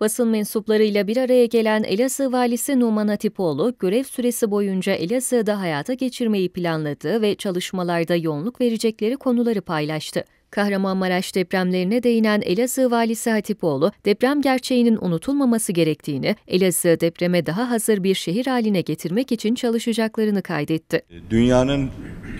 Basın mensuplarıyla bir araya gelen Elazığ Valisi Numan Hatipoğlu, görev süresi boyunca Elazığ'da hayata geçirmeyi planladığı ve çalışmalarda yoğunluk verecekleri konuları paylaştı. Kahramanmaraş depremlerine değinen Elazığ Valisi Hatipoğlu, deprem gerçeğinin unutulmaması gerektiğini, Elazığ depreme daha hazır bir şehir haline getirmek için çalışacaklarını kaydetti. Dünyanın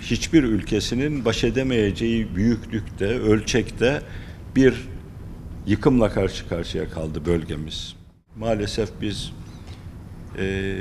hiçbir ülkesinin baş edemeyeceği büyüklükte, ölçekte bir yıkımla karşı karşıya kaldı bölgemiz. Maalesef biz e,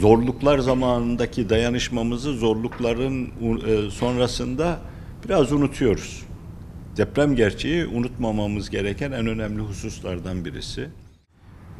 zorluklar zamanındaki dayanışmamızı zorlukların e, sonrasında biraz unutuyoruz. Deprem gerçeği unutmamamız gereken en önemli hususlardan birisi.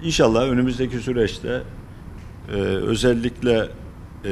İnşallah önümüzdeki süreçte e, özellikle e,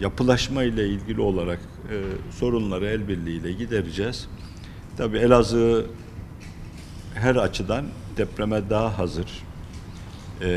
yapılaşma ile ilgili olarak e, sorunları el birliğiyle gidereceğiz. Tabii Elazığ her açıdan depreme daha hazır e,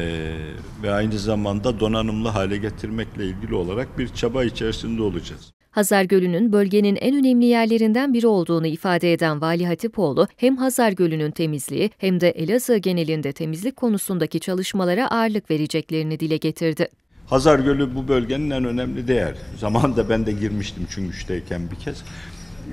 ve aynı zamanda donanımlı hale getirmekle ilgili olarak bir çaba içerisinde olacağız. Hazar Gölü'nün bölgenin en önemli yerlerinden biri olduğunu ifade eden Vali Hatipoğlu, hem Hazar Gölü'nün temizliği hem de Elazığ genelinde temizlik konusundaki çalışmalara ağırlık vereceklerini dile getirdi. Hazar Gölü bu bölgenin en önemli değer. Zamanında ben de girmiştim Çüngüş'teyken bir kez.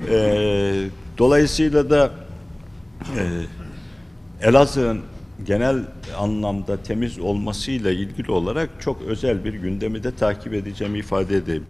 Ee, dolayısıyla da e, Elazığ'ın genel anlamda temiz olmasıyla ilgili olarak çok özel bir gündemi de takip edeceğimi ifade edeyim.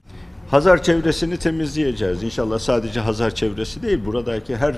Hazar çevresini temizleyeceğiz. İnşallah sadece Hazar çevresi değil, buradaki her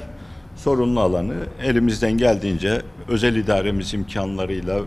sorunlu alanı elimizden geldiğince özel idaremiz imkanlarıyla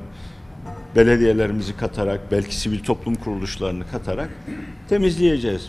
belediyelerimizi katarak, belki sivil toplum kuruluşlarını katarak temizleyeceğiz.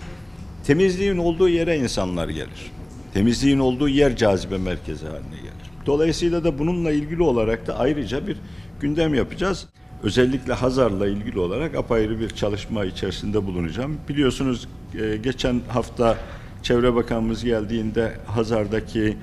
Temizliğin olduğu yere insanlar gelir. Temizliğin olduğu yer cazibe merkezi haline gelir. Dolayısıyla da bununla ilgili olarak da ayrıca bir gündem yapacağız. Özellikle Hazar'la ilgili olarak apayrı bir çalışma içerisinde bulunacağım. Biliyorsunuz e, geçen hafta Çevre Bakanımız geldiğinde Hazar'daki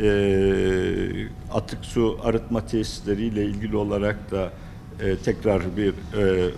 e, atık su arıtma tesisleriyle ilgili olarak da e, tekrar bir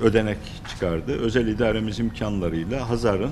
ödenek çıkardı. Özel idaremiz imkanlarıyla Hazar'ın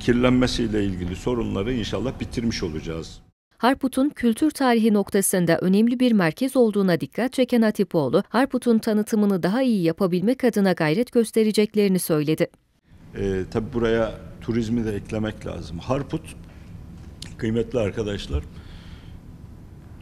kirlenmesiyle ilgili sorunları inşallah bitirmiş olacağız. Harput'un kültür tarihi noktasında önemli bir merkez olduğuna dikkat çeken Hatipoğlu, Harput'un tanıtımını daha iyi yapabilmek adına gayret göstereceklerini söyledi. E, tabii buraya turizmi de eklemek lazım. Harput, kıymetli arkadaşlar,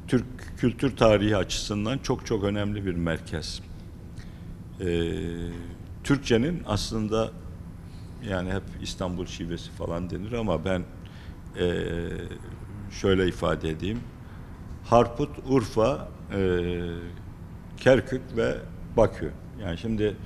Türk kültür tarihi açısından çok çok önemli bir merkez. E, Türkçenin aslında yani hep İstanbul şivesi falan denir ama ben e, şöyle ifade edeyim. Harput, Urfa, e, Kerkük ve Bakü. Yani şimdi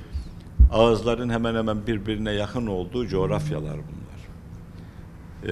ağızların hemen hemen birbirine yakın olduğu coğrafyalar bunlar.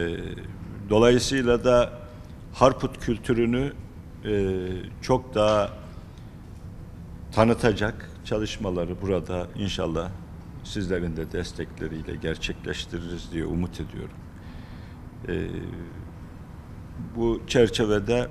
E, dolayısıyla da Harput kültürünü e, çok daha tanıtacak çalışmaları burada inşallah sizlerin de destekleriyle gerçekleştiririz diye umut ediyorum. Ee, bu çerçevede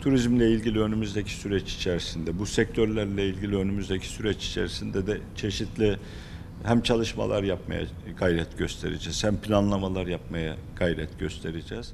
turizmle ilgili önümüzdeki süreç içerisinde, bu sektörlerle ilgili önümüzdeki süreç içerisinde de çeşitli hem çalışmalar yapmaya gayret göstereceğiz, hem planlamalar yapmaya gayret göstereceğiz.